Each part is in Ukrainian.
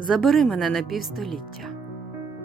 Забери мене на півстоліття,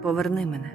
поверни мене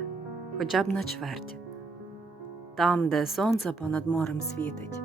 хоча б на чверть, там, де сонце понад морем світить,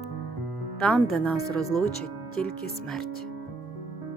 там, де нас розлучить тільки смерть.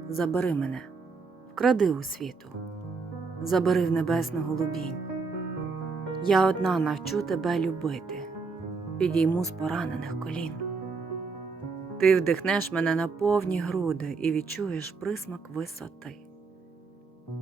Забери мене, вкради у світу, забери в небесну голубінь. Я одна навчу тебе любити, підійму з поранених колін. Ти вдихнеш мене на повні груди і відчуєш присмак висоти.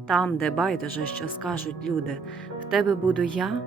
Там, де байдуже, що скажуть люди, в тебе буду я,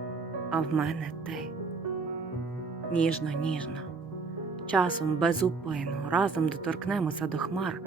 а в мене ти. Ніжно, ніжно, часом без упину, разом доторкнемося до хмар,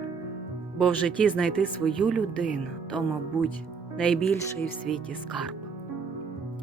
бо в житті знайти свою людину то, мабуть, найбільший в світі скарб.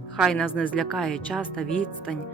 Хай нас не злякає час та відстань,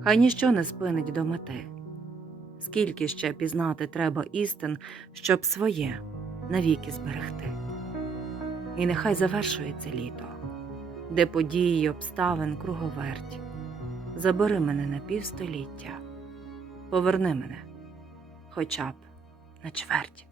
хай ніщо не спинить до мети. Скільки ще пізнати треба істин, щоб своє навіки зберегти. І нехай завершується літо, де події обставин круговерть. Забери мене на півстоліття, поверни мене хоча б на чверть.